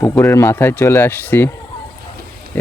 পুকুরের মাথায় চলে আসছি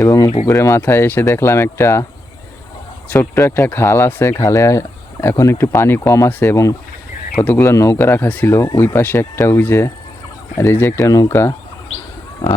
এবং পুকুরের মাথায় এসে দেখলাম একটা ছোট্ট একটা খাল আছে। খালে এখন একটু পানি কম আছে এবং কতগুলো নৌকা রাখা ছিল। ওই পাশে একটা ওই যে, আর এই যে একটা নৌকা,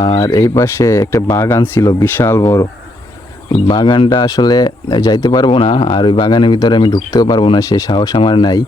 আর এই পাশে একটা বাগান ছিল, বিশাল বড়। বাগানটা আসলে যাইতে পারব না, আর ওই বাগানের ভিতরে আমি ঢুকতেও পারব না, সে সাহস আমার নাই।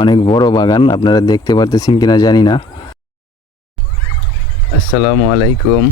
অনেক বড় বাগান, আপনারা দেখতে পারতেছেন কিনা জানি না। আসসালামু আলাইকুম।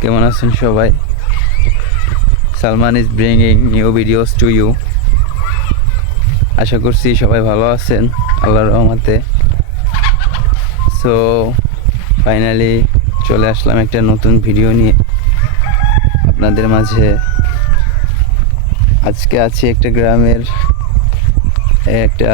কেমন আছেন সবাই? Salman is bringing new videos to you আশা করছি সবাই ভালো আছেন, আল্লাহর রহমতে। সো ফাইনালি চলে আসলাম একটা নতুন ভিডিও নিয়ে। আপনাদের মাঝে। আজকে আছি একটা গ্রামের একটা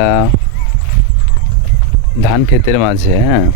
ধান ক্ষেতের মাঝে হ্যাঁ।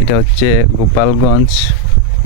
এটা হচ্ছে গোপালগঞ্জ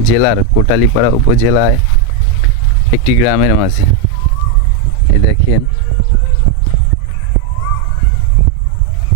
জেলার কোটালিপাড়া উপজেলায় একটি গ্রামের মাঝে। এ দেখেন।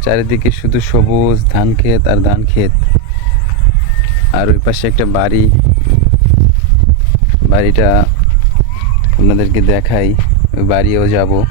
চারিদিকে শুধু সবুজ ধান ক্ষেত আর ধান ক্ষেত। আর ওই পাশে একটা বাড়ি। বাড়িটা আপনাদেরকে দেখাই। ওই বাড়িও যাব।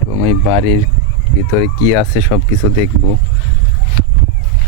এবং ওই বাড়ির ভিতরে কি আছে সব কিছু দেখব।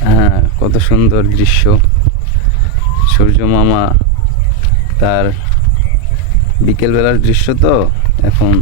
হ্যাঁ কত সুন্দর দৃশ্য। সূর্য মামা তার বিকেলবেলার দৃশ্য তো, এখন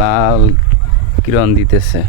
লাল কিরণ দিতেছে।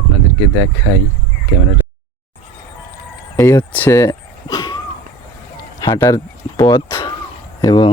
আপনাদেরকে দেখাই ক্যামেরাটা। এই হচ্ছে হাঁটার পথ এবং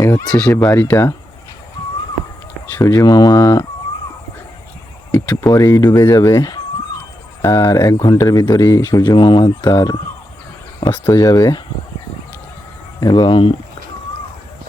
এই হচ্ছে সে বাড়িটা। সূর্য মামা একটু পরেই ডুবে যাবে। আর এক ঘণ্টার ভিতরেই সূর্য মামা তার অস্ত যাবে। এবং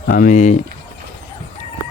আমি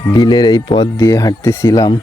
বিলের এই পথ দিয়ে হাঁটতেছিলাম।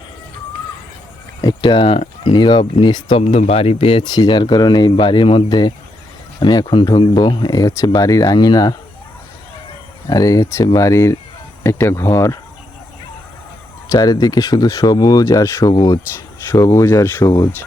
একটা নীরব, নিস্তব্ধ বাড়ি পেয়েছি, যার কারণে এই বাড়ির মধ্যে আমি এখন ঢুকবো। এই হচ্ছে বাড়ির আঙিনা। আর এই হচ্ছে বাড়ির একটা ঘর। চারিদিকে শুধু সবুজ আর সবুজ সবুজ আর সবুজ।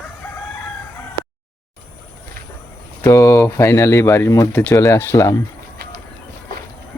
তো ফাইনালি বাড়ির মধ্যে চলে আসলাম।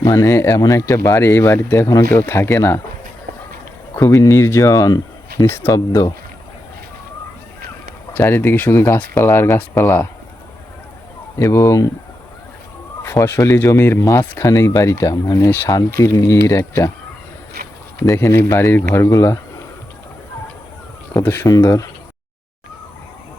মানে এমন একটা বাড়ি, এই বাড়িতে এখনও কেউ থাকে না। খুবই নির্জন, নিস্তব্ধ। চারিদিকে শুধু গাছপালা আর গাছপালা। এবং ফসলি জমির মাঝখানে বাড়িটা মানে শান্তির নীর একটা। দেখেন এই বাড়ির ঘরগুলা, কত সুন্দর।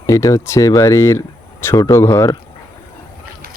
এটা হচ্ছে এই বাড়ির ছোট ঘর।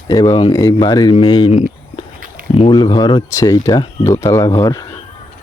এবং এই বাড়ির মেইন মূল ঘর হচ্ছে এইটা, দোতলা ঘর,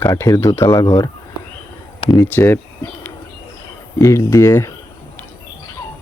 কাঠের দোতলা ঘর। নিচে ইট দিয়ে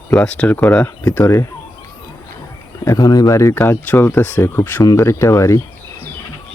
প্লাস্টার করা ভিতরে। এখন এই বাড়ির কাজ চলতেছে, খুব সুন্দর একটা বাড়ি,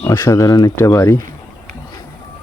অসাধারণ একটা বাড়ি।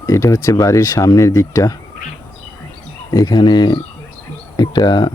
এটা হচ্ছে বাড়ির সামনের দিকটা। এখানে একটা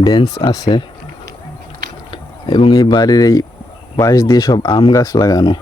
বেঞ্চ আছে। এবং এই বাড়ির এই পাশ দিয়ে সব আম গাছ লাগানো।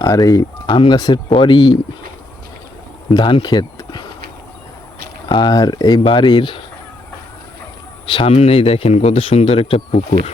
আর এই আম গাছের পরই ধান ক্ষেত। আর এই বাড়ির সামনেই দেখেন কত সুন্দর একটা পুকুর।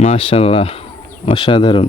মাশাল্লাহ অসাধারণ।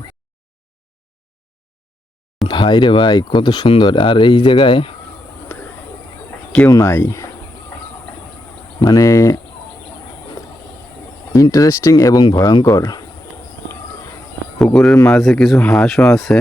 ভাই রে ভাই, কত সুন্দর। আর এই জায়গায় কেউ নাই। মানে ইন্টারেস্টিং এবং ভয়ঙ্কর। পুকুরের মাঝে কিছু হাঁসও আছে।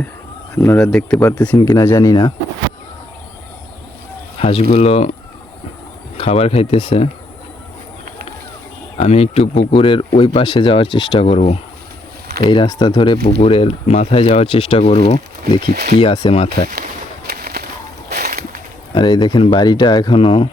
আপনারা দেখতে পারতেছেন কিনা জানি না। হাঁসগুলো খাবার খাইতেছে। আমি একটু পুকুরের ওই পাশে যাওয়ার চেষ্টা করব। এই রাস্তা ধরে পুকুরের মাথায় যাওয়ার চেষ্টা করব। দেখি কি আছে মাথায়। আর এই দেখেন বাড়িটা এখনও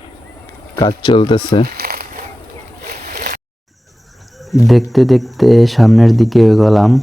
কাজ চলতেছে। দেখতে দেখতে সামনের দিকে এগোলাম।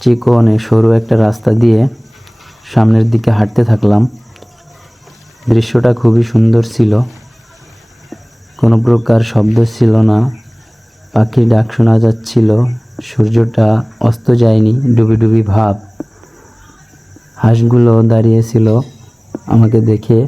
চিকনে সরু একটা রাস্তা দিয়ে সামনের দিকে হাঁটতে থাকলাম। দৃশ্যটা খুবই সুন্দর ছিল। কোনো প্রকার শব্দ ছিল না। পাখির ডাক শোনা যাচ্ছিল। সূর্যটা অস্ত যায়নি, ডুবি ডুবি ভাব। হাঁসগুলো দাঁড়িয়েছিল আমাকে দেখে।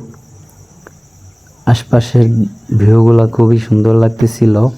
আশপাশের ভিউগুলো খুবই সুন্দর লাগতেছিল।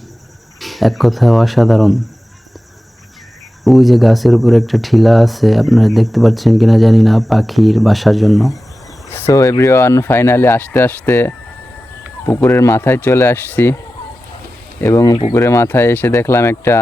এক কথায় অসাধারণ। ওই যে গাছের উপর একটা ঠিলা আছে, আপনারা দেখতে পাচ্ছেন কিনা জানি না, পাখির বাসার জন্য। সো এভরিওয়ান ফাইনালি আস্তে আস্তে পুকুরের মাথায় চলে আসছি এবং পুকুরের মাথায় এসে দেখলাম একটা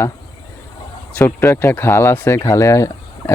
ছোট্ট একটা খাল আছে। খালে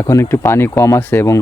এখন একটু পানি কম আছে এবং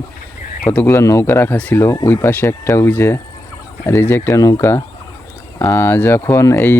কতগুলো নৌকা রাখা ছিল। ওই পাশে একটা ওই যে, আর এই যে একটা নৌকা যখন এই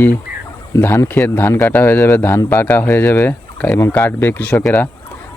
ধান ক্ষেত, ধান কাটা হয়ে যাবে, ধান পাকা হয়ে যাবে এবং কাটবে কৃষকেরা।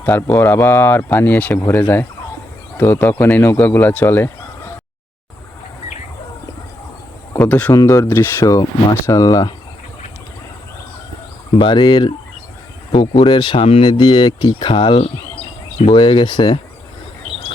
তারপর আবার পানি এসে ভরে যায়। তো তখন এই নৌকাগুলো চলে। কত সুন্দর দৃশ্য মাশাল্লাহ বাড়ির পুকুরের সামনে দিয়ে একটি খাল বয়ে গেছে।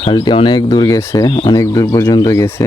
খালটি অনেক দূর গেছে, অনেক দূর পর্যন্ত গেছে।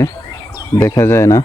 দেখা যায় না।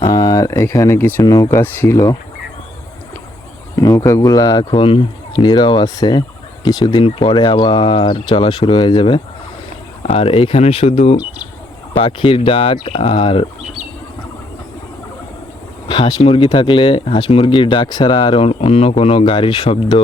আর এখানে কিছু নৌকা ছিল। নৌকাগুলা এখন নীরব আছে। কিছুদিন পরে আবার চলা শুরু হয়ে যাবে। আর এইখানে শুধু পাখির ডাক আর হাঁস মুরগি থাকলে, হাঁস মুরগির ডাক ছাড়া আর অন্য কোনো গাড়ির শব্দ,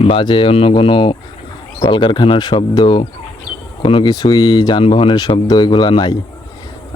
বাজে অন্য কোনো কলকারখানার শব্দ, কোনো কিছুই যানবাহনের শব্দ এগুলা নাই।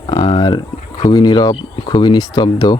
আর খুবই নীরব, খুবই নিস্তব্ধ।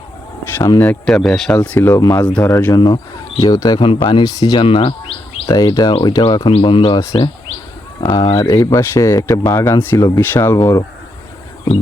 সামনে একটা ভেসাল ছিল মাছ ধরার জন্য। যেহেতু এখন পানির সিজন না, তাই এটা, ওইটাও এখন বন্ধ আছে। আর এই পাশে একটা বাগান ছিল, বিশাল বড়।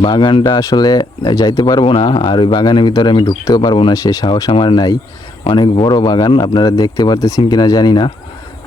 বাগানটা আসলে যাইতে পারব না, আর ওই বাগানের ভিতরে আমি ঢুকতেও পারব না, সে সাহস আমার নাই। অনেক বড় বাগান, আপনারা দেখতে পারতেছেন কিনা জানি না।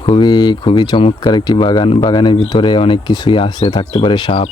খুবই খুবই চমৎকার একটি বাগান। বাগানের ভিতরে অনেক কিছুই আছে, থাকতে পারে সাপ,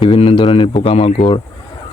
বিভিন্ন ধরনের পোকামাকড়।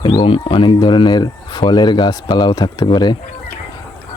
এবং অনেক ধরনের ফলের গাছপালাও থাকতে পারে।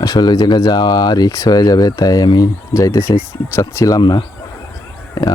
আসলে ওই জায়গায় যাওয়া রিক্স হয়ে যাবে, তাই আমি যাইতে চাচ্ছিলাম না।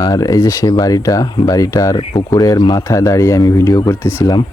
আর এই যে সেই বাড়িটা, বাড়িটার পুকুরের মাথায় দাঁড়িয়ে আমি ভিডিও করতেছিলাম।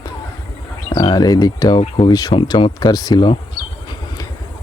আর এই দিকটাও খুবই চমৎকার ছিল।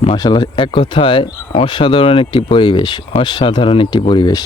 মাসাল্লাহ এক কথায় অসাধারণ একটি পরিবেশ, অসাধারণ একটি পরিবেশ।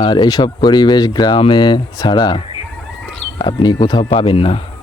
আর এইসব পরিবেশ গ্রামে ছাড়া আপনি কোথাও পাবেন না।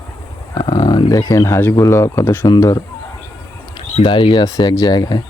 দেখেন হাঁসগুলো কত সুন্দর দাঁড়িয়ে আছে এক জায়গায়।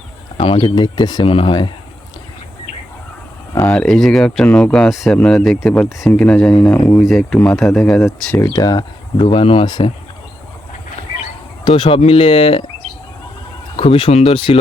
আমাকে দেখতেছে মনে হয়। আর এই জায়গায় একটা নৌকা আছে, আপনারা দেখতে পারতেছেন কিনা জানি না। ওই যে একটু মাথা দেখা যাচ্ছে, ওইটা ডুবানো আছে। তো সব মিলিয়ে খুবই সুন্দর ছিল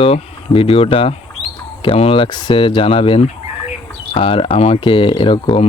ভিডিওটা। কেমন লাগছে জানাবেন। আর আমাকে এরকম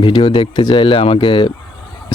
ভিডিও দেখতে চাইলে আমাকে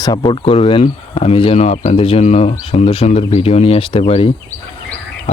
সাপোর্ট করবেন। আমি যেন আপনাদের জন্য সুন্দর সুন্দর ভিডিও নিয়ে আসতে পারি।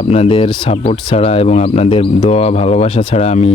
আপনাদের সাপোর্ট ছাড়া এবং আপনাদের দোয়া, ভালোবাসা ছাড়া আমি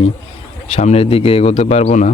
সামনের দিকে এগোতে পারব না।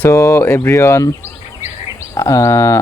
সো এভরিওয়ান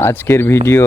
আজকের ভিডিও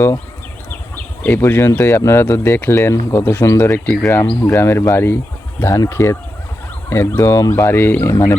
এই পর্যন্তই। আপনারা তো দেখলেন কত সুন্দর একটি গ্রাম, গ্রামের বাড়ি, ধান ক্ষেত। একদম বাড়ি মানে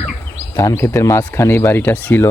ধান ক্ষেতের মাঝখানেই বাড়িটা ছিল।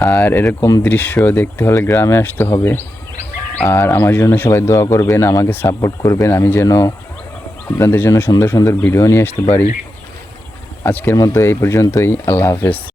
আর এরকম দৃশ্য দেখতে হলে গ্রামে আসতে হবে। আর আমার জন্য সবাই দোয়া করবেন, আমাকে সাপোর্ট করবেন। আমি যেন আপনাদের জন্য সুন্দর সুন্দর ভিডিও নিয়ে আসতে পারি। আজকের মতো এই পর্যন্তই। আল্লাহ হাফেজ।